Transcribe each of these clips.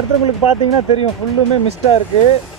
இடத்துல உங்களுக்கு பார்த்தீங்கன்னா தெரியும். ஃபுல்லுமே மிஸ்டாக இருக்குது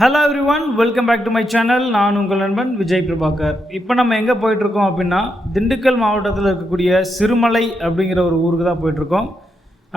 hello everyone welcome back to my channel நான் உங்கள் நண்பன் விஜய் பிரபாகர். இப்போ நம்ம எங்கே போயிட்டுருக்கோம் அப்படின்னா திண்டுக்கல் மாவட்டத்தில் இருக்கக்கூடிய சிறுமலை அப்படிங்கிற ஒரு ஊருக்கு தான் போயிட்டுருக்கோம்.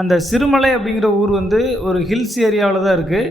அந்த சிறுமலை அப்படிங்கிற ஊர் வந்து ஒரு ஹில்ஸ் ஏரியாவில் தான் இருக்குது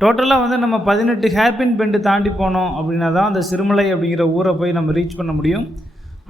டோட்டலாக வந்து நம்ம பதினெட்டு ஹேர்பின் பெண்டு தாண்டி போனோம் அப்படின்னா தான் அந்த சிறுமலை அப்படிங்கிற ஊரை போய் நம்ம ரீச் பண்ண முடியும்.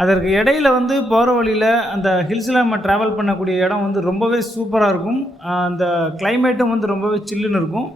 அதற்கு இடையில வந்து போகிற வழியில் அந்த ஹில்ஸில் நம்ம ட்ராவல் பண்ணக்கூடிய இடம் வந்து ரொம்பவே சூப்பராக இருக்கும். அந்த கிளைமேட்டும் வந்து ரொம்பவே சில்லுன்னு இருக்கும்.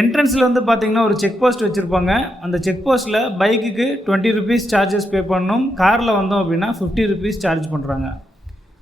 என்ட்ரன்ஸில் வந்து பார்த்தீங்கன்னா ஒரு செக் போஸ்ட் வச்சுருப்பாங்க. அந்த செக் போஸ்ட்டில் பைக்குக்கு டுவெண்ட்டி ருபீஸ் சார்ஜஸ் பே பண்ணணும். காரில் வந்தோம் அப்படின்னா ஃபிஃப்டி ருபீஸ் சார்ஜ் பண்ணுறாங்க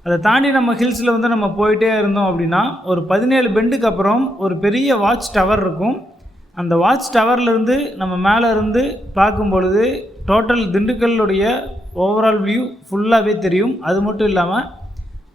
அதை தாண்டி நம்ம ஹில்ஸில் வந்து நம்ம போயிட்டே இருந்தோம் அப்படின்னா ஒரு பதினேழு பெண்டுக்கு அப்புறம் ஒரு பெரிய வாட்ச் டவர் இருக்கும். அந்த வாட்ச் டவர்லேருந்து நம்ம மேலே இருந்து பார்க்கும் பொழுது டோட்டல் திண்டுக்கல்லுடைய ஓவரால் வியூ ஃபுல்லாகவே தெரியும். அது மட்டும் இல்லாமல்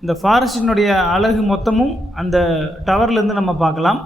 இந்த ஃபாரஸ்டினுடைய அழகு மொத்தமும் அந்த டவர்லேருந்து நம்ம பார்க்கலாம்.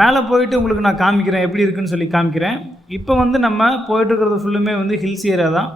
மேலே போயிட்டு உங்களுக்கு நான் காமிக்கிறேன் எப்படி இருக்குன்னு சொல்லி காமிக்கிறேன். இப்போ வந்து நம்ம போயிட்டுருக்கிறது ஃபுல்லுமே வந்து ஹில்ஸ் ஏரியா தான்.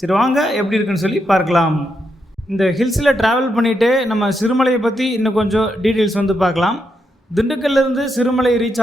சரி வாங்க எப்படி இருக்குன்னு சொல்லி பார்க்கலாம். இந்த ஹில்ஸில் ட்ராவல் பண்ணிவிட்டு நம்ம சிறுமலையை பற்றி இன்னும் கொஞ்சம் டீட்டெயில்ஸ் வந்து பார்க்கலாம். திண்டுக்கல்லேருந்து சிறுமலை ரீச்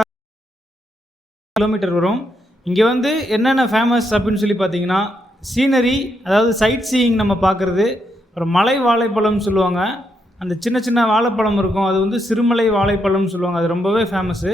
கிலோமீட்டர் வரும். இங்கே வந்து என்னென்ன ஃபேமஸ் அப்படின்னு சொல்லி பார்த்தீங்கன்னா சீனரி அதாவது சைட் சீயிங் நம்ம பார்க்குறது. அப்புறம் மலை வாழைப்பழம்னு சொல்லுவாங்க. அந்த சின்ன சின்ன வாழைப்பழம் இருக்கும். அது வந்து சிறுமலை வாழைப்பழம்னு சொல்லுவாங்க. அது ரொம்பவே ஃபேமஸ்ஸு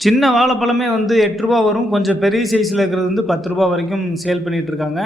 சின்ன வாழைப்பழமே வந்து எட்டு ரூபா வரும். கொஞ்சம் பெரிய சைஸில் இருக்கிறது வந்து பத்து ரூபா வரைக்கும் சேல் பண்ணிகிட்ருக்காங்க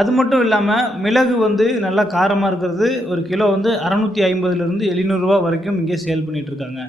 அது மட்டும் இல்லாமல் மிளகு வந்து நல்லா காரமாக இருக்கிறது. ஒரு கிலோ வந்து அறநூற்றி ஐம்பதுலேருந்து எழுநூறுவா வரைக்கும் இங்கே சேல் பண்ணிகிட்டு இருக்காங்க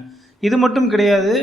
இது மட்டும் கிடையாது.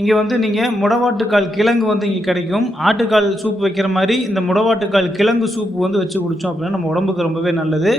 இங்கே வந்து நீங்கள் முடவாட்டுக்கால் கிழங்கு வந்து இங்கே கிடைக்கும். ஆட்டுக்கால் சூப் வைக்கிற மாதிரி இந்த முடவாட்டுக்கால் கிழங்கு சூப் வந்து வச்சு குடித்தோம் அப்படின்னா நம்ம உடம்புக்கு ரொம்பவே நல்லது.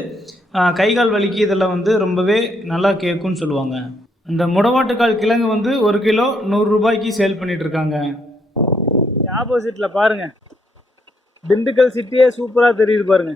கைகால் கை கால் வலிக்கு இதெல்லாம் வந்து ரொம்பவே நல்லா கேட்கும்னு சொல்லுவாங்க. இந்த முடவாட்டுக்கால் கிழங்கு வந்து ஒரு கிலோ நூறுரூபாய்க்கு சேல் பண்ணிகிட்ருக்காங்க இருக்காங்க ஆப்போசிட்டில் பாருங்கள் திண்டுக்கல் சிட்டியே சூப்பராக தெரியுது பாருங்க.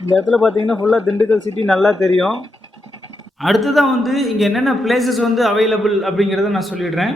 இந்த இடத்துல பார்த்தீங்கன்னா ஃபுல்லாக திண்டுக்கல் சிட்டி நல்லா தெரியும். அடுத்ததான் வந்து இங்கே என்னென்ன பிளேசஸ் வந்து அவைலபிள் அப்படிங்கிறத நான் சொல்லிடுறேன்.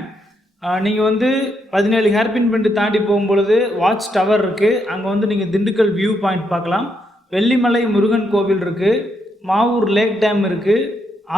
நீங்கள் வந்து பதினேழு ஹேர்பின் பெண்டு தாண்டி போகும்பொழுது வாட்ச் டவர் இருக்குது அங்கே வந்து நீங்கள் திண்டுக்கல் வியூ பாயிண்ட் பார்க்கலாம். வெள்ளிமலை முருகன் கோவில் இருக்குது மாவூர் லேக் டேம் இருக்குது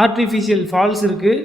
ஆர்டிஃபிஷியல் ஃபால்ஸ் இருக்குது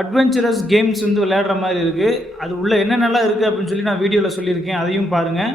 அட்வென்ச்சரஸ் கேம்ஸ் வந்து விளையாடுற மாதிரி இருக்குது அது உள்ளே என்னென்னலாம் இருக்குது அப்படின்னு சொல்லி நான் வீடியோவில் சொல்லியிருக்கேன். அதையும் பாருங்கள்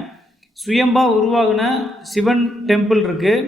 சுயம்பாக உருவாகின சிவன் டெம்பிள் இருக்குது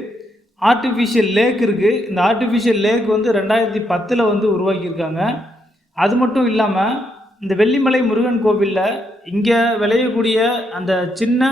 ஆர்டிஃபிஷியல் லேக் இருக்குது இந்த ஆர்டிஃபிஷியல் லேக் வந்து ரெண்டாயிரத்தி பத்தில் வந்து உருவாக்கியிருக்காங்க. அது மட்டும் இல்லாமல் இந்த வெள்ளிமலை முருகன் கோவிலில் இங்கே விளையக்கூடிய அந்த சின்ன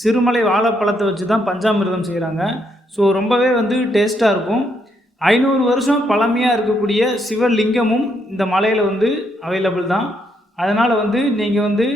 சிறுமலை வாழைப்பழத்தை வச்சு தான் பஞ்சாமிர்தம் செய்கிறாங்க ஸோ ரொம்பவே வந்து டேஸ்ட்டாக இருக்கும். ஐநூறு வருஷம் பழமையாக இருக்கக்கூடிய சிவலிங்கமும் இந்த மலையில் வந்து அவைலபிள் தான். அதனால் வந்து நீங்கள் வந்து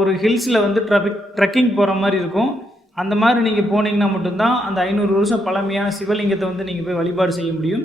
ஒரு ஹில்ஸில் வந்து ட்ரபிக் ட்ரெக்கிங் போகிற மாதிரி இருக்கும். அந்த மாதிரி நீங்கள் போனீங்கன்னா மட்டும்தான் அந்த ஐநூறு வருஷம் பழமையான சிவலிங்கத்தை வந்து நீங்கள் போய் வழிபாடு செய்ய முடியும்.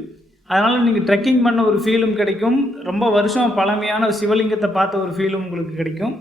அதனால் நீங்கள் ட்ரெக்கிங் பண்ண ஒரு ஃபீலும் கிடைக்கும். ரொம்ப வருஷம் பழமையான சிவலிங்கத்தை பார்த்த ஒரு ஃபீலும் உங்களுக்கு கிடைக்கும்.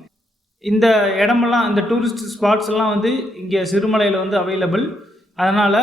இந்த இடமெல்லாம் இந்த டூரிஸ்ட் ஸ்பாட்ஸ் எல்லாம் வந்து இங்கே சிறுமலையில் வந்து அவைலபிள் அதனால்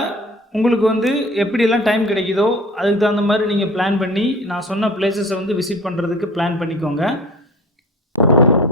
உங்களுக்கு வந்து எப்படியெல்லாம் டைம் கிடைக்குதோ அதுக்கு தகுந்த மாதிரி நீங்கள் பிளான் பண்ணி நான் சொன்ன பிளேசஸை வந்து விசிட் பண்ணுறதுக்கு பிளான் பண்ணிக்கோங்க.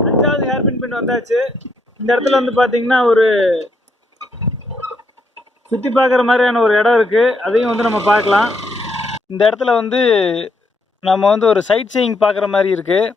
அஞ்சாவது ஹேர்பின் பின் வந்தாச்சு. இந்த இடத்துல வந்து பார்த்தீங்கன்னா ஒரு சுற்றி பார்க்குற மாதிரியான ஒரு இடம் இருக்குது அதையும் வந்து நம்ம பார்க்கலாம். இந்த இடத்துல வந்து நம்ம வந்து ஒரு சைட் சீயிங் பார்க்குற மாதிரி இருக்குது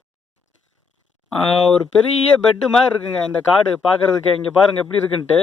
ஒரு பெரிய பெட்டு மாதிரி இருக்குங்க இந்த காடு. பார்க்குறதுக்கு இங்கே பாருங்கள் எப்படி இருக்குன்ட்டு.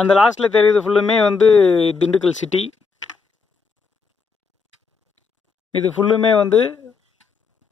அந்த லாஸ்ட்டில் தெரியுது ஃபுல்லுமே வந்து திண்டுக்கல் சிட்டி இது ஃபுல்லுமே வந்து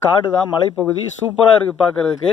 காடு தான் மலைப்பகுதி. சூப்பராக இருக்குது பார்க்குறதுக்கு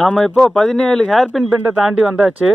நாம் இப்போது பதினேழு ஹேர்பின் பெண்டை தாண்டி வந்தாச்சு.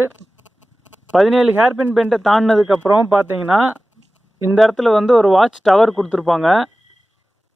பதினேழு ஹேர்பின் பெண்டை தாண்டினதுக்கப்புறம் பார்த்தீங்கன்னா இந்த இடத்துல வந்து ஒரு வாட்ச் டவர் கொடுத்துருப்பாங்க.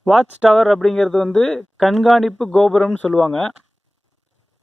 வாட்ச் டவர் அப்படிங்கிறது வந்து கண்காணிப்பு கோபுரம்னு சொல்லுவாங்க.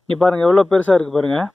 இங்கே பாருங்கள் எவ்வளோ பெருசாக இருக்குது பாருங்கள்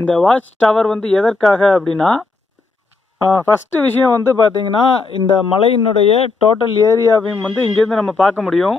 இந்த வாட்ச் டவர் வந்து எதற்காக அப்படின்னா ஃபஸ்ட்டு விஷயம் வந்து பார்த்தீங்கன்னா இந்த மலையினுடைய டோட்டல் ஏரியாவையும் வந்து இங்கேருந்து நம்ம பார்க்க முடியும்.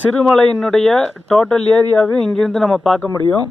சிறுமலையினுடைய டோட்டல் ஏரியாவையும் இங்கேருந்து நம்ம பார்க்க முடியும்.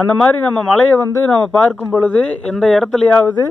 அந்த மாதிரி நம்ம மலையை வந்து நம்ம பார்க்கும் பொழுது எந்த இடத்துலையாவது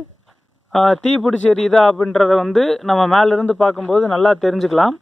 தீ பிடிச்சி எரியுதா அப்படின்றத வந்து நம்ம மேலேருந்து பார்க்கும்போது நல்லா தெரிஞ்சுக்கலாம்.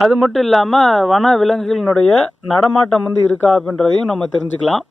அது மட்டும் இல்லாமல் வன விலங்குகளினுடைய நடமாட்டம் வந்து இருக்கா அப்படின்றதையும் நம்ம தெரிஞ்சுக்கலாம்.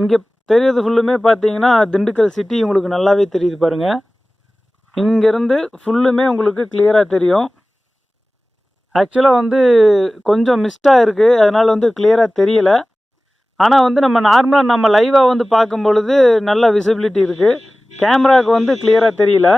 இங்கே தெரியறது ஃபுல்லுமே பார்த்தீங்கன்னா திண்டுக்கல் சிட்டி உங்களுக்கு நல்லாவே தெரியுது பாருங்கள் இங்கேருந்து ஃபுல்லுமே உங்களுக்கு கிளியராக தெரியும். ஆக்சுவலாக வந்து கொஞ்சம் மிஸ்டாக இருக்குது அதனால் வந்து கிளியராக தெரியல. ஆனால் வந்து நம்ம நார்மலாக நம்ம லைவாக வந்து பார்க்கும் பொழுது நல்ல விசிபிலிட்டி இருக்குது கேமராவுக்கு வந்து கிளியராக தெரியல.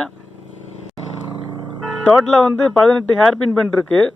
டோட்டலாக வந்து பதினெட்டு ஹேர்பின் பென் இருக்குது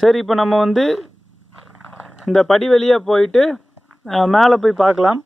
சரி இப்போ நம்ம வந்து இந்த படி வழியாக போயிட்டு மேலே போய் பார்க்கலாம்.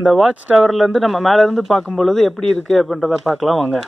இந்த வாட்ச் டவர்லேருந்து நம்ம மேலேருந்து பார்க்கும் பொழுது எப்படி இருக்குது அப்படின்றத பார்க்கலாம் வாங்க.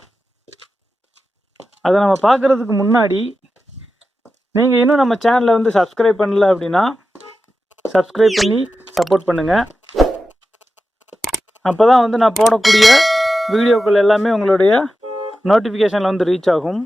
அதை நம்ம பார்க்குறதுக்கு முன்னாடி நீங்கள் இன்னும் நம்ம சேனலை வந்து சப்ஸ்கிரைப் பண்ணல அப்படின்னா சப்ஸ்கிரைப் பண்ணி சப்போர்ட் பண்ணுங்கள் அப்போ தான் வந்து நான் போடக்கூடிய வீடியோக்கள் எல்லாமே உங்களுடைய நோட்டிஃபிகேஷனில் வந்து ரீச் ஆகும்.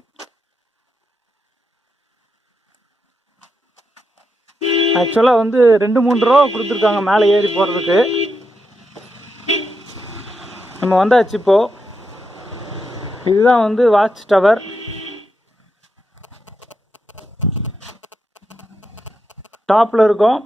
ஆக்சுவலாக வந்து ரெண்டு மூணு ரூபா கொடுத்துருக்காங்க மேலே ஏறி போகிறதுக்கு நம்ம வந்தாச்சு இப்போது இதுதான் வந்து வாட்ச் டவர் டாப்பில் இருக்கும்.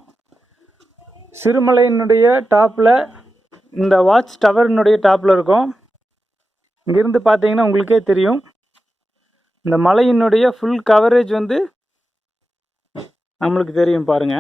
சிறுமலையினுடைய டாப்பில் இந்த வாட்ச் டவரினுடைய டாப்பில் இருக்கும். இங்கேருந்து பார்த்தீங்கன்னா உங்களுக்கே தெரியும். இந்த மலையினுடைய ஃபுல் கவரேஜ் வந்து நம்மளுக்கு தெரியும் பாருங்க.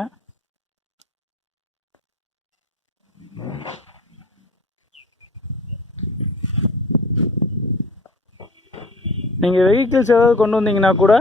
நீங்கள் வெஹிக்கிள்ஸ் ஏதாவது கொண்டு வந்தீங்கன்னா கூட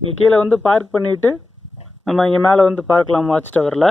இங்கே கீழே வந்து பார்க் பண்ணிவிட்டு நம்ம இங்கே மேலே வந்து பார்க்கலாம் வாட்ச் டவரில்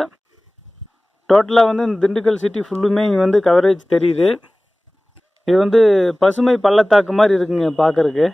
டோட்டலாக வந்து இந்த திண்டுக்கல் சிட்டி ஃபுல்லுமே இங்கே வந்து கவரேஜ் தெரியுது. இது வந்து பசுமை பள்ளத்தாக்கு மாதிரி இருக்குங்க பார்க்குறக்கு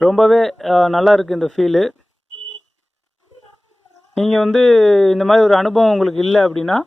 ரொம்பவே நல்லா இருக்குது இந்த ஃபீலு நீங்கள் வந்து இந்த மாதிரி ஒரு அனுபவம் உங்களுக்கு இல்லை அப்படின்னா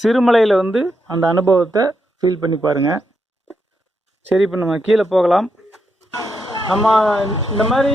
சிறுமலையில் வந்து அந்த அனுபவத்தை ஃபீல் பண்ணி பாருங்கள் சரி இப்போ நம்ம கீழே போகலாம். நம்ம இந்த மாதிரி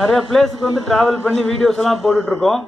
நிறைய பிளேஸுக்கு வந்து ட்ராவல் பண்ணி வீடியோஸ் எல்லாம் போட்டுட்ருக்கோம்.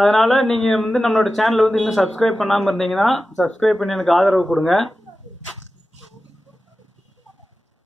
அதனால் நீங்கள் வந்து நம்மளோட சேனலை வந்து இன்னும் சப்ஸ்கிரைப் பண்ணாமல் இருந்தீங்கன்னா சப்ஸ்கிரைப் பண்ணி எனக்கு ஆதரவு கொடுங்க.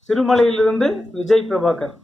சிறுமலையிலிருந்து விஜய் பிரபாகர்.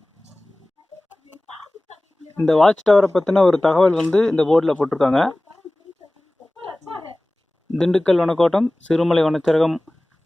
இந்த வாட்ச் டவரை பற்றின ஒரு தகவல் வந்து இந்த போர்டில் போட்டிருக்காங்க. திண்டுக்கல் வனக்கோட்டம் சிறுமலை வனச்சரகம்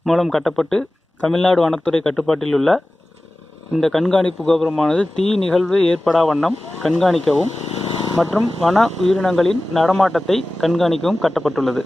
மூலம் கட்டப்பட்டு தமிழ்நாடு வனத்துறை கட்டுப்பாட்டில் உள்ள இந்த கண்காணிப்பு கோபுரமானது தீ நிகழ்வு ஏற்படா வண்ணம் கண்காணிக்கவும் மற்றும் வன உயிரினங்களின் நடமாட்டத்தை கண்காணிக்கவும் கட்டப்பட்டுள்ளது.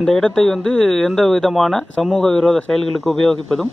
இந்த இடத்தை வந்து எந்த விதமான சமூக விரோத செயல்களுக்கு உபயோகிப்பதும்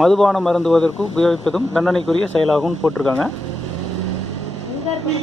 மதுபானம் மருந்துவதற்கு உபயோகிப்பதும் தண்டனைக்குரிய செயலாகவும் போட்டிருக்காங்க.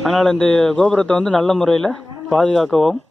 அதனால் இந்த கோபுரத்தை வந்து நல்ல முறையில் பாதுகாக்கவும்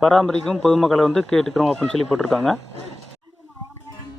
பராமரிக்கவும் பொதுமக்களை வந்து கேட்டுக்கிறோம் அப்படின்னு சொல்லி போட்டிருக்காங்க.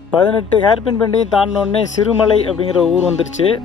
பதினெட்டு ஹேர்பின் பண்டிகை தாண்டினோடனே சிறுமலை அப்படிங்கிற ஊர் வந்துருச்சு.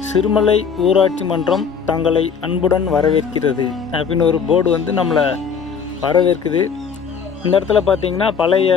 சிறுமலை ஊராட்சி மன்றம் தங்களை அன்புடன் வரவேற்கிறது. அப்படின்னு ஒரு போர்டு வந்து நம்மளை வரவேற்குது. இந்த இடத்துல பார்த்தீங்கன்னா பழைய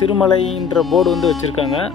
சிறுமலைன்ற போர்டு வந்து வச்சுருக்காங்க.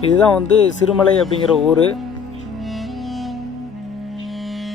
இதுதான் வந்து சிறுமலை அப்படிங்கிற ஊர்.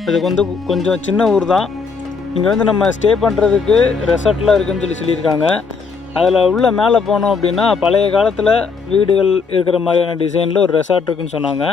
இதுக்கு வந்து கொஞ்சம் சின்ன ஊர் தான். இங்கே வந்து நம்ம ஸ்டே பண்ணுறதுக்கு ரெசார்ட்லாம் இருக்குதுன்னு சொல்லி சொல்லியிருக்காங்க. அதில் உள்ள மேலே போனோம் அப்படின்னா பழைய காலத்தில் வீடுகள் இருக்கிற மாதிரியான டிசைனில் ஒரு ரெசார்ட் இருக்குன்னு சொன்னாங்க.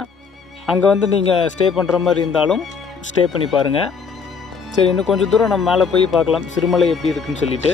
அங்கே வந்து நீங்கள் ஸ்டே பண்ணுற மாதிரி இருந்தாலும் ஸ்டே பண்ணி பாருங்கள் சரி இன்னும் கொஞ்சம் தூரம் நம்ம மேலே போய் பார்க்கலாம். சிறுமலை எப்படி இருக்குன்னு சொல்லிட்டு.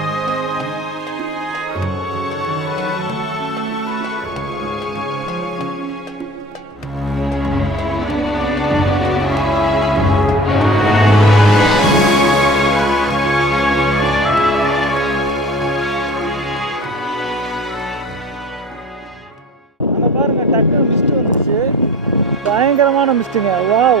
பயங்கரமான மிஸ்ட்டுங்க வாவ்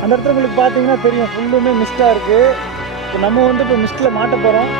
அந்த இடத்துல உங்களுக்கு பார்த்தீங்கன்னா தெரியும் ஃபுல்லுமே மிஸ்ட்டாக இருக்குது இப்போ நம்ம வந்து இப்போ மிஸ்ட்டில் மாட்ட போகிறோம்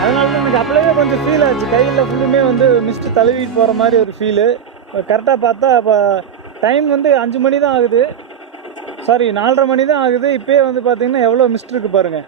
அதனால தான் எனக்கு அப்படியே கொஞ்சம் ஃபீல் ஆச்சு. கையில் ஃபுல்லுமே வந்து மிஸ்ட்டு தழுவிட்டு போகிற மாதிரி ஒரு ஃபீலு கரெக்டாக பார்த்தா இப்போ டைம் வந்து அஞ்சு மணி தான் ஆகுது. சாரி நாலரை மணி தான் ஆகுது. இப்போயே வந்து பார்த்தீங்கன்னா எவ்வளோ மிஸ்ட் இருக்குது பாருங்கள்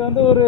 இங்கே வந்து ஒரு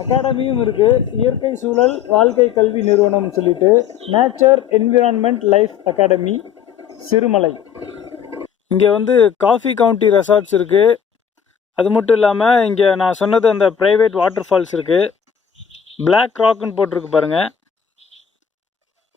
அகாடமியும் இருக்குது இயற்கை சூழல் வாழ்க்கை கல்வி நிறுவனம்னு சொல்லிட்டு. Nature environment life academy Sirumalai. இங்கே வந்து காஃபி கவுண்டி ரெசார்ட்ஸ் இருக்குது அது மட்டும் இல்லாமல் இங்கே நான் சொன்னது அந்த ப்ரைவேட் வாட்டர் ஃபால்ஸ் இருக்குது பிளாக் ராக்குன்னு போட்டிருக்கு பாருங்கள்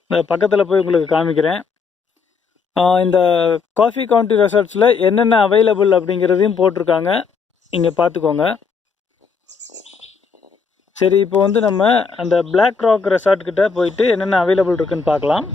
இந்த பக்கத்தில் போய் உங்களுக்கு காமிக்கிறேன். இந்த காஃபி கவுண்டி ரெசார்ட்ஸில் என்னென்ன அவைலபிள் அப்படிங்கிறதையும் போட்டிருக்காங்க. இங்கே பார்த்துக்கோங்க சரி இப்போ வந்து நம்ம அந்த பிளாக் ராக் ரெசார்ட் கிட்ட போயிட்டு என்னென்ன அவைலபிள் இருக்குன்னு பார்க்கலாம்.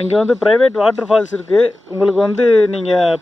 அங்கே வந்து ப்ரைவேட் வாட்டர் ஃபால்ஸ் இருக்குது உங்களுக்கு வந்து நீங்கள்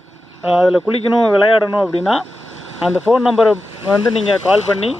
அதில் குளிக்கணும் விளையாடணும் அப்படின்னா அந்த ஃபோன் நம்பரை வந்து நீங்கள் கால் பண்ணி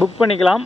புக் பண்ணிக்கலாம்.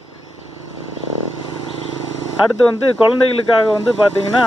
அடுத்து வந்து குழந்தைகளுக்காக வந்து பார்த்திங்கன்னா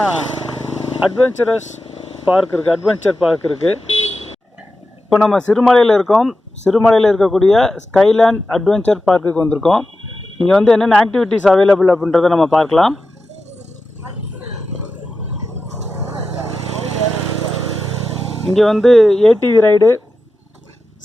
அட்வென்ச்சரஸ் பார்க் இருக்குது அட்வென்ச்சர் பார்க் இருக்குது இப்போ நம்ம சிறுமலையில் இருக்கோம். சிறுமலையில் இருக்கக்கூடிய ஸ்கைலேண்ட் அட்வென்ச்சர் பார்க்குக்கு வந்திருக்கோம். இங்கே வந்து என்னென்ன ஆக்டிவிட்டீஸ் அவைலபிள் அப்படின்றத நம்ம பார்க்கலாம். இங்கே வந்து ATV ride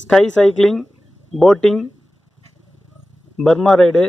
sky cycling boating Burma ride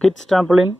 kids trampoline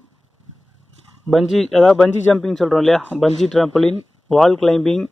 bungee அதாவது பஞ்சி ஜம்பிங் சொல்கிறோம் இல்லையா? Bungee trampoline wall climbing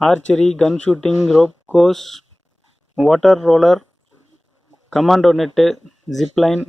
archery gun shooting rope course water roller commando net zipline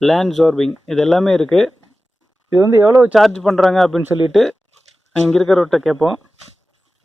land zorbing இது எல்லாமே இருக்குது இது வந்து எவ்வளோ சார்ஜ் பண்ணுறாங்க அப்படின்னு சொல்லிட்டு இங்கே இருக்கிறவர்கிட்ட கேட்போம்.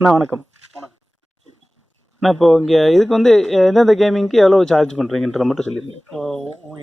அண்ணா வணக்கம். அண்ணா இப்போ இங்கே இதுக்கு வந்து எந்தெந்த கேமிங்க்கு எவ்வளோ சார்ஜ் பண்ணுறீங்கன்ற மட்டும் சொல்லிடுங்க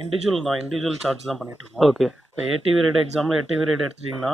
இண்டிவிஜுவல் தான். இண்டிவிஜுவல் சார்ஜ் தான் பண்ணிட்டு இருக்கோம். ஓகே இப்போ ATV ride example ATV ride எடுத்துட்டிங்கன்னா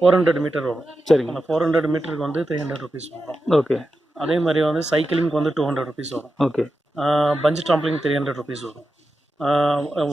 ஃபோர் ஹண்ட்ரட் மீட்டர் வரும். சரிங்க. அந்த ஃபோர் ஹண்ட்ரட் மீட்டருக்கு வந்து த்ரீ ஹண்ட்ரட் ருபீஸ் வரும். ஓகே. அதே மாதிரி வந்து சைக்கிளிங்க்கு வந்து டூ ஹண்ட்ரட் ருபீஸ் வரும். Okay. Bungee trampoline three hundred rupees வரும்.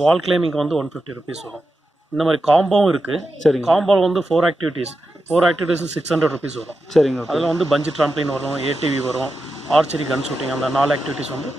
வால் கிளைமிங்க்கு வந்து ஒன் ஃபிஃப்டி ருபீஸ் வரும். இந்த மாதிரி காம்போவும் இருக்குது சரிங்க. காம்போவில் வந்து four activities four activities six hundred rupees வரும். சரிங்க அதில் வந்து பஞ்சு ட்ராம்ப்ளின் வரும் ஏடிவி வரும் ஆர்ச்சரி கன் ஷூட்டிங் அந்த நாலு ஆக்டிவிட்டீஸ் வந்து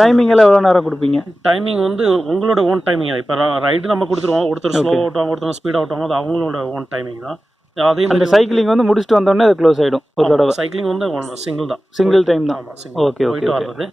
டைமிங் எல்லாம் எவ்வளோ நேரம் கொடுப்பீங்க? டைமிங் வந்து உங்களோட ஓன் டைமிங் இப்போ ரைடு நம்ம கொடுத்துருவோம். ஒருத்தர் ஸ்லோ ஓட்டுவாங்க ஒருத்தர் ஸ்பீட் ஓட்டுவாங்க அது அவங்களோட ஓன் டைமிங் தான். அதே அந்த மாதிரி சைக்கிளிங் வந்து முடிச்சுட்டு வந்தோடனே அது க்ளோஸ் ஆகிடும் ஒரு தடவை. சைக்கிளிங் வந்து சிங்கிள் தான். சிங்கிள் டைம் தான். ஓகே ஓகே வர்றது.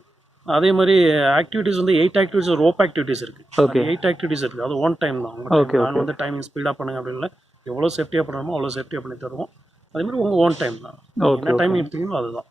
அதே மாதிரி ஆக்டிவிட்டிஸ் வந்து எயிட் ஆக்டிவிட்டிஸ் ரோப் ஆக்டிவிட்டிஸ் இருக்கு. Okay. எயிட் ஆக்டிவிட்டிஸ் இருக்கு. அது ஒன் டைம் தான். time. நான் வந்து டைமிங் ஸ்பீடாக பண்ணுங்க அப்படின்னு எவ்வளோ சேஃப்டியாக பண்ணணுமோ அவ்வளோ சேஃப்டியாக பண்ணி தருவோம். அதே மாதிரி உங்கள் ஓன் டைம் தான். என்ன டைம் எடுத்தீங்களோ அதுதான்.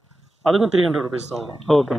அதுக்கும் த்ரீ ஹண்ட்ரட் ருபீஸ் தான் வரும். ஓகே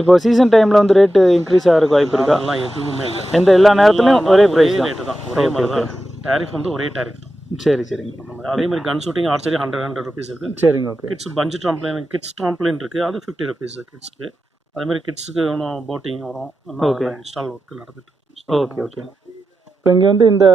இப்போ சீசன் டைமில் வந்து ரேட்டு இன்க்ரீஸ் ஆகிறதுக்கு வாய்ப்பு இருக்கா? அதெல்லாம் எதுவுமே இல்லை. எந்த எல்லா நேரத்துலையும் ஒரே ப்ரைஸ் தான். ரேட்டு தான். ஒரே மாதிரி தான் டேரிஃப் வந்து ஒரே டேரிஃப் தான். சரி சரிங்க. அதே மாதிரி gun shooting archery hundred hundred rupees இருக்கு. சரிங்க ஓகே கிட்ஸ் பஞ்சு ட்ராம்ப்ளைன் கிட்ஸ் ட்ராம்ப்ளைன் இருக்கு. அது ஃபிஃப்டி ருபீஸ் கிட்ஸ்க்கு அதே மாதிரி கிட்ஸுக்கு இன்னும் போட்டிங் வரும். இன்ஸ்டால் ஒர்க் நடந்துட்டு. ஓகே ஓகே இப்போ இங்கே வந்து இந்த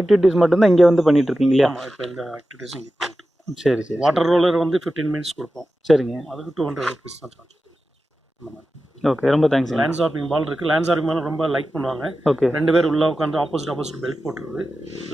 ஆக்டிவிட்டீஸ் மட்டும்தான் இங்கே வந்து பண்ணிட்டு இருக்கீங்க இல்லையா? இப்போ இந்த ஆக்டிவிட்டிஸ் இங்கே சரி சரி வாட்டர் ரோலர் வந்து ஃபிஃப்டீன் மினிட்ஸ் கொடுப்போம். சரிங்க. அதுக்கு டூ ஹண்ட்ரட் ருபீஸ் தான் சார்ஜ் அந்த மாதிரி. ஓகே ரொம்ப தேங்க்ஸுங்க லேண்ட் ஷாப்பிங் பால் இருக்கு. லேண்ட் ஷாப்பிங் பால் ரொம்ப லைக் பண்ணுவாங்க. ஓகே ரெண்டு பேர் உள்ள உட்காந்து ஆப்போசிட் ஆப்போசிட் பெல்ட் போட்டுருது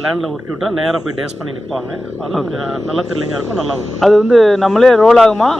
லேண்டில் உருட்டி விட்டா நேராக போய் டேஸ் பண்ணி நிற்பாங்க அதுவும் கொஞ்சம் நல்ல த்ரில்லிங்காக இருக்கும் நல்லா இருக்கும். அது வந்து நம்மளே ரோல் ஆகுமா?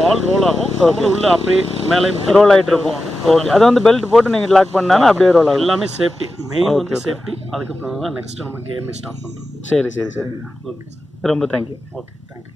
பால் ரோல் ஆகும். நம்மளும் உள்ள அப்படியே மேலே ரோல் ஆகிட்டு இருக்கும் ஓகே அது வந்து பெல்ட் போட்டு நீங்கள் லாக் பண்ணாலும் அப்படியே ரோல் ஆகும். எல்லாமே சேஃப்டி மெயின் வந்து சேஃப்டி அதுக்கப்புறம் தான் நெக்ஸ்ட் நம்ம கேமே ஸ்டார்ட் பண்ணுறோம் சரி சரி சரிங்க ஓகே சார் ரொம்ப thank you okay thank you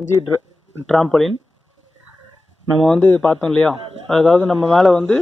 அஞ்சு ட்ராம்பலின் நம்ம வந்து பார்த்தோம் இல்லையா? அதாவது நம்ம மேலே வந்து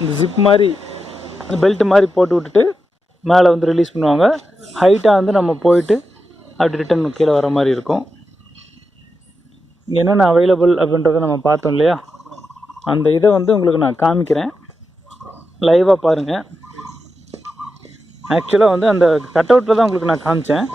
இந்த ஜிப் மாதிரி பெல்ட் மாதிரி போட்டு விட்டுட்டு மேலே வந்து ரிலீஸ் பண்ணுவாங்க. ஹைட்டாக வந்து நம்ம போயிட்டு அப்படி ரிட்டன் கீழே வர மாதிரி இருக்கும். என்னென்ன அவைலபிள் அப்படின்றத நம்ம பார்த்தோம் இல்லையா? அந்த இதை வந்து உங்களுக்கு நான் காமிக்கிறேன். லைவாக பாருங்கள் ஆக்சுவலாக வந்து அந்த கட் அவுட்டில் தான் உங்களுக்கு நான் காமிச்சேன்.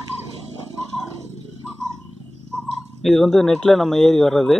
இது வந்து நெட்டில் நம்ம ஏறி வர்றது.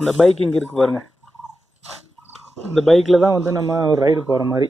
அந்த பைக் இங்கே இருக்குது பாருங்கள் இந்த பைக்கில் தான் வந்து நம்ம ஒரு ரைடு போகிற மாதிரி.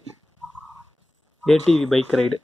ஏடிவி பைக் ரைடு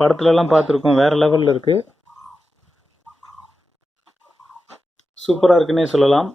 படத்துலலாம் பார்த்துருக்கோம். வேறு லெவலில் இருக்குது சூப்பராக இருக்குன்னே சொல்லலாம்.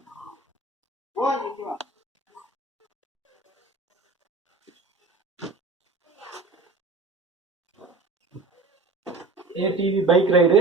ஏடிவி பைக் ரைடு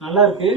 நல்லா இருக்கு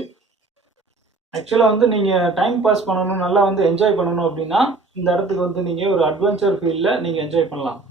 ஆக்சுவலாக வந்து நீங்கள் டைம் பாஸ் பண்ணணும் நல்லா வந்து என்ஜாய் பண்ணணும் அப்படின்னா இந்த இடத்துக்கு வந்து நீங்கள் ஒரு அட்வென்ச்சர் ஃபீல்டில் நீங்கள் என்ஜாய் பண்ணலாம்.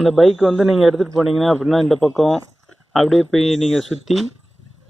இந்த பைக் வந்து நீங்கள் எடுத்துகிட்டு போனீங்கன்னா அப்படின்னா இந்த பக்கம் அப்படியே போய் நீங்கள் சுற்றி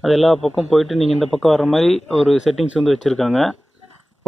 அது எல்லா பக்கம் போயிட்டு நீங்கள் இந்த பக்கம் வர மாதிரி ஒரு செட்டிங்ஸ் வந்து வச்சுருக்காங்க.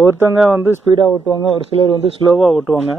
ஒருத்தவங்க வந்து ஸ்பீடாக ஓட்டுவாங்க ஒரு சிலர் வந்து ஸ்லோவாக ஓட்டுவாங்க.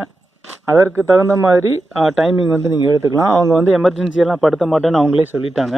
அதற்கு தகுந்த மாதிரி டைமிங் வந்து நீங்கள் எடுத்துக்கலாம். அவங்க வந்து எமர்ஜென்சியெல்லாம் படுத்த மாட்டேன்னு அவங்களே சொல்லிட்டாங்க.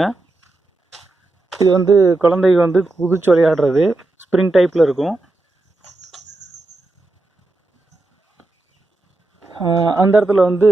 இது வந்து குழந்தைங்க வந்து குதிச்சு விளையாடுறது. ஸ்ப்ரிங் டைப்பில் இருக்கும். அந்த இடத்துல வந்து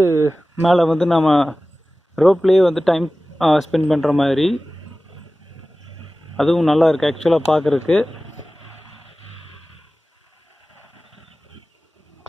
மேலே வந்து நம்ம ரோப்லேயே வந்து டைம் ஸ்பெண்ட் பண்ணுற மாதிரி. அதுவும் நல்லா இருக்குது ஆக்சுவலாக பார்க்குறக்கு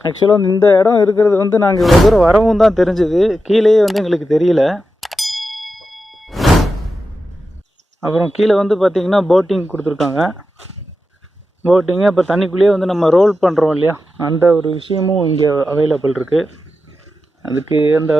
ஆக்சுவலாக வந்து இந்த இடம் இருக்கிறது வந்து நாங்கள் இவ்வளோ தூரம் வரவும் தான் தெரிஞ்சுது. கீழேயே வந்து எங்களுக்கு தெரியல. அப்புறம் கீழே வந்து பார்த்திங்கன்னா போட்டிங் கொடுத்துருக்காங்க. போட்டிங்கு அப்போ தண்ணிக்குள்ளேயே வந்து நம்ம ரோல் பண்ணுறோம் இல்லையா? அந்த ஒரு விஷயமும் இங்கே அவைலபிள் இருக்குது அதுக்கு அந்த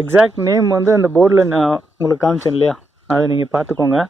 எக்ஸாக்ட் நேம் வந்து அந்த போர்டில் நான் உங்களுக்கு காமிச்சேன் இல்லையா? அதை நீங்கள் பார்த்துக்கோங்க.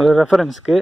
ஒரு ரெஃபரன்ஸ்க்கு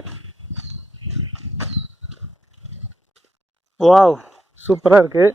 வாவ் சூப்பராக இருக்குது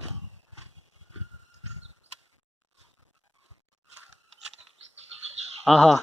ஆஹா.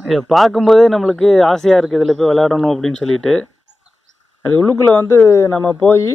இதை பார்க்கும்போதே நம்மளுக்கு ஆசையாக இருக்குது இதில் போய் விளையாடணும் அப்படின்னு சொல்லிட்டு. அது உள்ளுக்குள்ளே வந்து நம்ம போய்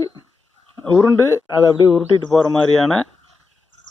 உருண்டு அதை அப்படியே உருட்டிட்டு போகிற மாதிரியான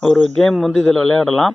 ஒரு கேம் வந்து இதில் விளையாடலாம்.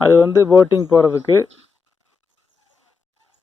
அது வந்து போட்டிங் போகிறதுக்கு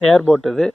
ஏர்போட் அது இது.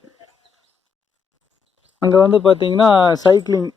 அங்கே வந்து பார்த்திங்கன்னா சைக்கிளிங்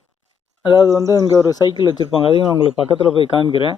அதாவது வந்து இங்கே ஒரு சைக்கிள் வச்சுருப்பாங்க. அதையும் நான் உங்களுக்கு பக்கத்தில் போய் காமிக்கிறேன்.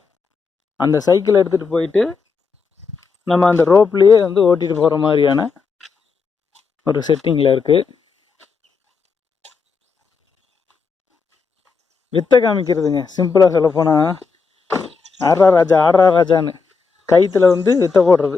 அந்த சைக்கிள் எடுத்துகிட்டு போயிட்டு நம்ம அந்த ரோப்லேயே வந்து ஓட்டிகிட்டு போகிற மாதிரியான ஒரு செட்டிங்கில் இருக்குது வித்தை காமிக்கிறதுங்க. சிம்பிளாக சொல்லப்போனால் ஆர்ரா ராஜா ஆர்ரா ராஜான்னு. கைத்தில் வந்து வித்தை போடுறது.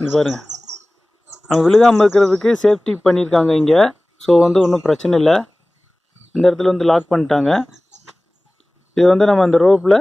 இது பாருங்கள் அவங்க விழுகாமல் இருக்கிறதுக்கு சேஃப்டி பண்ணியிருக்காங்க இங்கே. ஸோ வந்து ஒன்றும் பிரச்சனை இல்லை. இந்த இடத்துல வந்து லாக் பண்ணிட்டாங்க. இது வந்து நம்ம அந்த ரோப்பில்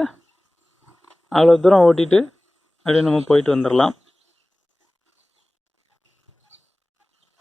அவ்வளோ தூரம் ஓட்டிட்டு அப்படியே நம்ம போயிட்டு வந்துடலாம்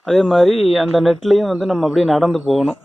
அதே மாதிரி அந்த நெட்லேயும் வந்து நம்ம அப்படியே நடந்து போகணும்.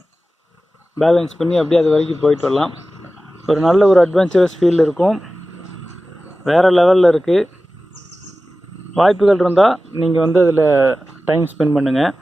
பேலன்ஸ் பண்ணி அப்படியே அது வரைக்கும் போயிட்டு வரலாம். ஒரு நல்ல ஒரு அட்வென்ச்சரஸ் ஃபீல் இருக்கும். வேறு லெவலில் இருக்குது வாய்ப்புகள் இருந்தால் நீங்கள் வந்து அதில் டைம் ஸ்பெண்ட் பண்ணுங்கள்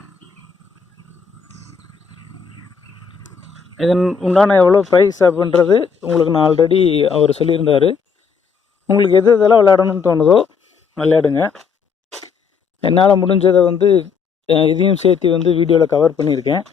இதன் உண்டான எவ்வளோ ப்ரைஸ் அப்படின்றது உங்களுக்கு நான் ஆல்ரெடி அவர் சொல்லியிருந்தார். உங்களுக்கு எது இதெல்லாம் விளையாடணும்னு தோணுதோ விளையாடுங்க. என்னால் முடிஞ்சதை வந்து இதையும் சேர்த்து வந்து வீடியோவில் கவர் பண்ணியிருக்கேன்.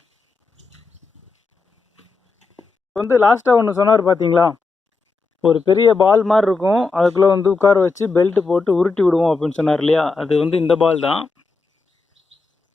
வந்து லாஸ்ட்டாக ஒன்று சொன்னார் பார்த்தீங்களா ஒரு பெரிய பால் மாதிரி இருக்கும். அதுக்குள்ளே வந்து உட்கார வச்சு பெல்ட்டு போட்டு உருட்டி விடுவோம் அப்படின்னு சொன்னார் இல்லையா? அது வந்து இந்த பால் தான்.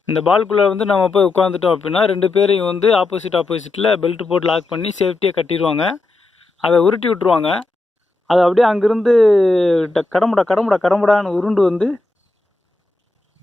இந்த பால்குள்ளே வந்து நம்ம போய் உட்காந்துட்டோம் அப்படின்னா ரெண்டு பேரையும் வந்து ஆப்போசிட் ஆப்போசிட்டில் பெல்ட் போட்டு லாக் பண்ணி சேஃப்டியாக கட்டிடுவாங்க அதை உருட்டி விட்டுருவாங்க. அது அப்படியே அங்கேருந்து கடமுடா கடமுடா கடமுடான்னு உருண்டு வந்து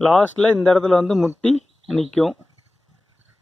லாஸ்ட்டில் இந்த இடத்துல வந்து முட்டி நிற்கும்.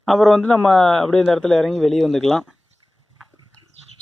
அப்புறம் வந்து நம்ம அப்படியே இந்த இடத்துல இறங்கி வெளியே வந்துக்கலாம்.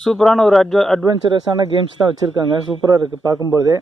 சூப்பரான ஒரு அட்வ அட்வென்ச்சரஸான கேம்ஸ் தான் வச்சுருக்காங்க. சூப்பராக இருக்குது பார்க்கும்போதே.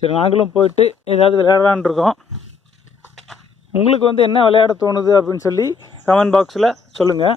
சரி நாங்களும் போயிட்டு ஏதாவது விளையாடலான் இருக்கோம். உங்களுக்கு வந்து என்ன விளையாட தோணுது அப்படின்னு சொல்லி கமெண்ட் பாக்ஸில் சொல்லுங்கள்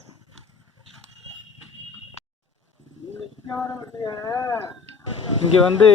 இங்கே வந்து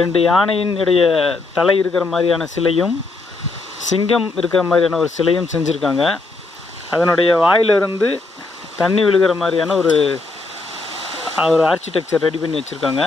ரெண்டு யானையினுடைய தலை இருக்கிற மாதிரியான சிலையும் சிங்கம் இருக்கிற மாதிரியான ஒரு சிலையும் செஞ்சுருக்காங்க. அதனுடைய வாயிலிருந்து தண்ணி விழுகிற மாதிரியான ஒரு ஒரு ஆர்கிடெக்சர் ரெடி பண்ணி வச்சுருக்காங்க.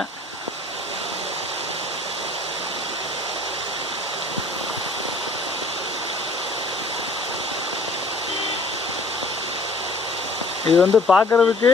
இது வந்து பார்க்குறதுக்கு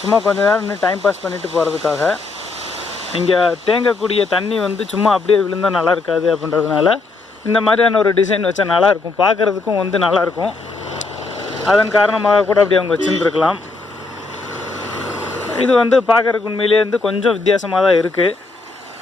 சும்மா கொஞ்ச நேரம் நின்று டைம் பாஸ் பண்ணிட்டு போகிறதுக்காக இங்கே தேங்கக்கூடிய தண்ணி வந்து சும்மா அப்படியே விழுந்தால் நல்லா இருக்காது அப்படின்றதுனால இந்த மாதிரியான ஒரு டிசைன் வச்சா நல்லா இருக்கும். பார்க்குறதுக்கும் வந்து நல்லாயிருக்கும் அதன் காரணமாக கூட அப்படி அவங்க வச்சுருந்துருக்கலாம். இது வந்து பார்க்குறதுக்கு உண்மையிலேயே வந்து கொஞ்சம் வித்தியாசமாக தான் இருக்குது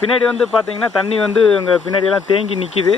பின்னாடி வந்து பார்த்தீங்கன்னா தண்ணி வந்து இங்கே பின்னாடியெல்லாம் தேங்கி நிற்கிது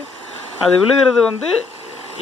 அது விழுகிறது வந்து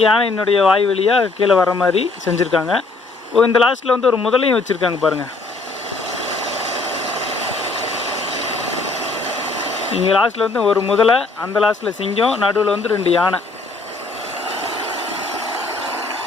யானையினுடைய வாய் வழியாக கீழே வர மாதிரி செஞ்சுருக்காங்க. இந்த லாஸ்ட்டில் வந்து ஒரு முதலையும் வச்சுருக்காங்க பாருங்கள் இங்கே லாஸ்ட்டில் வந்து ஒரு முதலை அந்த லாஸ்ட்டில் சிங்கம் நடுவில் வந்து ரெண்டு யானை.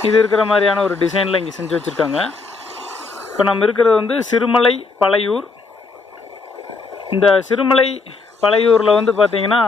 இது இருக்கிற மாதிரியான ஒரு டிசைனில் இங்கே செஞ்சு வச்சுருக்காங்க. இப்போ நம்ம இருக்கிறது வந்து சிறுமலை பழையூர். இந்த சிறுமலை பழையூரில் வந்து பார்த்தீங்கன்னா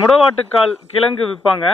முடவாட்டுக்கால் கிழங்கு விற்பாங்க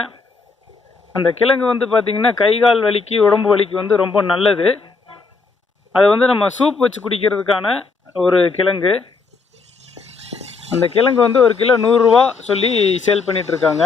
அந்த கிழங்கு வந்து பார்த்திங்கன்னா கை கால் வலிக்கு உடம்பு வலிக்கு வந்து ரொம்ப நல்லது. அதை வந்து நம்ம சூப் வச்சு குடிக்கிறதுக்கான ஒரு கிழங்கு. அந்த கிழங்கு வந்து ஒரு கிலோ நூறுரூவா சொல்லி சேல் பண்ணிகிட்ருக்காங்க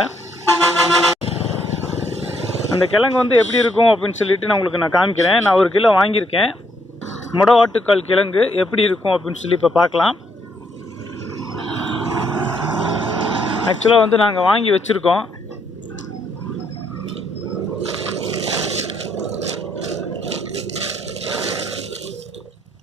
அந்த கிழங்கு வந்து எப்படி இருக்கும் அப்படின்னு சொல்லிட்டு நான் உங்களுக்கு நான் காமிக்கிறேன். நான் ஒரு கிலோ வாங்கியிருக்கேன். முடவாட்டுக்கால் கிழங்கு எப்படி இருக்கும் அப்படின்னு சொல்லி இப்போ பார்க்கலாம். ஆக்சுவலாக வந்து நாங்கள் வாங்கி வச்சுருக்கோம்.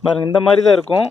பாருங்க இந்த மாதிரி தான் இருக்கும்.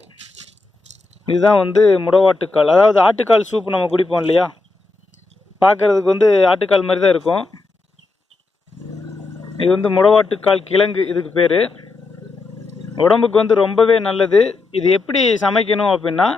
இதுதான் வந்து முடவாட்டுக்கால். அதாவது ஆட்டுக்கால் சூப் நம்ம குடிப்போம் இல்லையா? பார்க்குறதுக்கு வந்து ஆட்டுக்கால் மாதிரி தான் இருக்கும். இது வந்து முடவாட்டுக்கால் கிழங்கு இதுக்கு பேர். உடம்புக்கு வந்து ரொம்பவே நல்லது. இது எப்படி சமைக்கணும் அப்படின்னா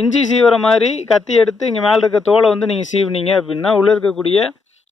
இஞ்சி சீவுற மாதிரி கத்தி எடுத்து இங்கே மேலே இருக்க தோலை வந்து நீங்கள் சீவுனீங்க அப்படின்னா உள்ளே இருக்கக்கூடிய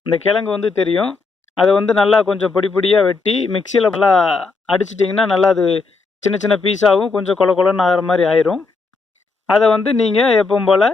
இந்த கிழங்கு வந்து தெரியும். அதை வந்து நல்லா கொஞ்சம் பொடி பொடியாக வெட்டி மிக்சியில் நல்லா அடிச்சிட்டிங்கன்னா நல்லா அது சின்ன சின்ன பீஸாகவும் கொஞ்சம் கொல கொலன்னு ஆகிற மாதிரி ஆயிரும். அதை வந்து நீங்கள் எப்பவும் போல்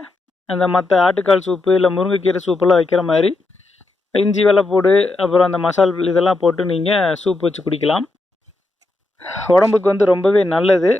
அந்த மற்ற ஆட்டுக்கால் சூப்பு இல்லை முருங்கைக்கீரை சூப்பெல்லாம் வைக்கிற மாதிரி இஞ்சி வெள்ளைப்பூடு அப்புறம் அந்த மசால் இதெல்லாம் போட்டு நீங்கள் சூப் வச்சு குடிக்கலாம். உடம்புக்கு வந்து ரொம்பவே நல்லது.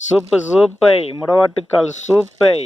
சூப்பு சூப்பை முடவாட்டுக்கால் சூப்பை.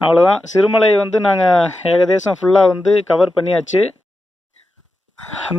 அவ்வளோதான் சிறுமலை வந்து நாங்கள் ஏகதேசம் ஃபுல்லாக வந்து கவர் பண்ணியாச்சு.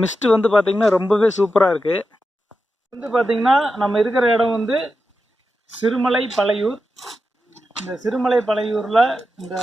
மிஸ்ட்டு வந்து பார்த்திங்கன்னா ரொம்பவே சூப்பராக இருக்குது வந்து பார்த்திங்கன்னா நம்ம இருக்கிற இடம் வந்து சிறுமலை பழையூர். இந்த சிறுமலை பழையூரில் இந்த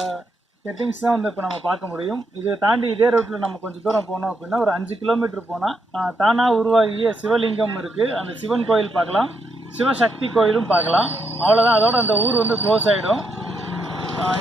செட்டிங்ஸ் தான் வந்து இப்போ நம்ம பார்க்க முடியும். இதை தாண்டி இதே ரோட்டில் நம்ம கொஞ்சம் தூரம் போனோம் அப்படின்னா ஒரு அஞ்சு கிலோமீட்டர் போனால் தானாக உருவாகிய சிவலிங்கம் இருக்குது அந்த சிவன் கோயில் பார்க்கலாம். சிவசக்தி கோயிலும் பார்க்கலாம். அவ்வளோதான் அதோட அந்த ஊர் வந்து க்ளோஸ் ஆகிடும்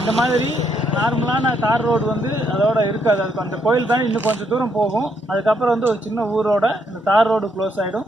இந்த மாதிரி நார்மலான தார் ரோடு வந்து அதோட இருக்காது. அதுக்கு அந்த கோயில் தாண்டி இன்னும் கொஞ்சம் தூரம் போகும். அதுக்கப்புறம் வந்து ஒரு சின்ன ஊரோட இந்த தார் ரோடு க்ளோஸ் ஆகிடும்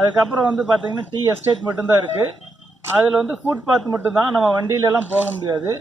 அதுக்கப்புறம் வந்து பார்த்திங்கன்னா டீ எஸ்டேட் மட்டும்தான் இருக்குது அதில் வந்து ஃபுட் பாத் மட்டும்தான். நம்ம வண்டியிலலாம் போக முடியாது.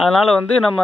அதனால் வந்து நம்ம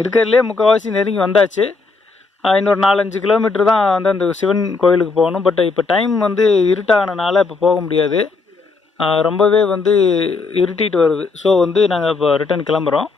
இருக்கிறதுலே முக்கால்வாசி நெருங்கி வந்தாச்சு. இன்னொரு நாலஞ்சு கிலோமீட்டர் தான் வந்து அந்த சிவன் கோயிலுக்கு போகணும். பட் இப்போ டைம் வந்து இருட்டானனால இப்போ போக முடியாது. ரொம்பவே வந்து இருட்டிட்டு வருது. ஸோ வந்து நாங்கள் இப்போ ரிட்டர்ன் கிளம்புறோம்.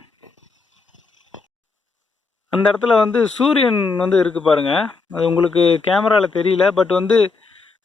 அந்த இடத்துல வந்து சூரியன் வந்து இருக்குது பாருங்கள் அது உங்களுக்கு கேமராவில் தெரியல பட் வந்து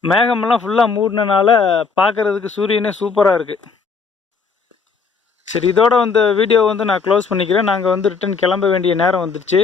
மேகமெல்லாம் ஃபுல்லாக மூடினனால பார்க்கறதுக்கு சூரியனே சூப்பராக இருக்குது சரி இதோட வந்து வீடியோ வந்து நான் க்ளோஸ் பண்ணிக்கிறேன். நாங்கள் வந்து ரிட்டன் கிளம்ப வேண்டிய நேரம் வந்துடுச்சு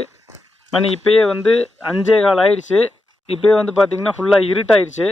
மணி இப்போயே வந்து அஞ்சே கால் ஆயிடுச்சு. இப்போயே வந்து பார்த்திங்கன்னா ஃபுல்லாக இருட்டாயிடுச்சு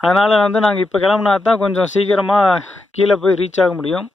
அதனால் வந்து நாங்கள் இப்போ கிளம்புனா தான் கொஞ்சம் சீக்கிரமாக கீழே போய் ரீச் ஆக முடியும்.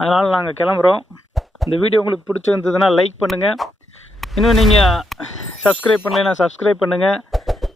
அதனால் நாங்கள் கிளம்புறோம். இந்த வீடியோ உங்களுக்கு பிடிச்சிருந்ததுன்னா லைக் பண்ணுங்கள் இன்னும் நீங்கள் சப்ஸ்கிரைப் பண்ணலைன்னா சப்ஸ்கிரைப் பண்ணுங்கள்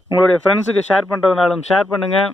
உங்களுடைய ஃப்ரெண்ட்ஸுக்கு ஷேர் பண்ணுறதுனாலும் ஷேர் பண்ணுங்கள்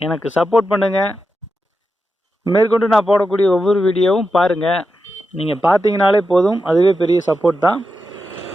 எனக்கு சப்போர்ட் பண்ணுங்கள் மேற்கொண்டு நான் போடக்கூடிய ஒவ்வொரு வீடியோவும் பாருங்கள் நீங்கள் பார்த்தீங்கனாலே போதும். அதுவே பெரிய சப்போர்ட் தான்.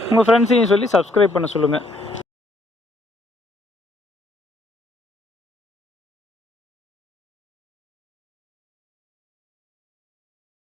உங்கள் ஃப்ரெண்ட்ஸையும் சொல்லி சப்ஸ்கிரைப் பண்ண சொல்லுங்கள்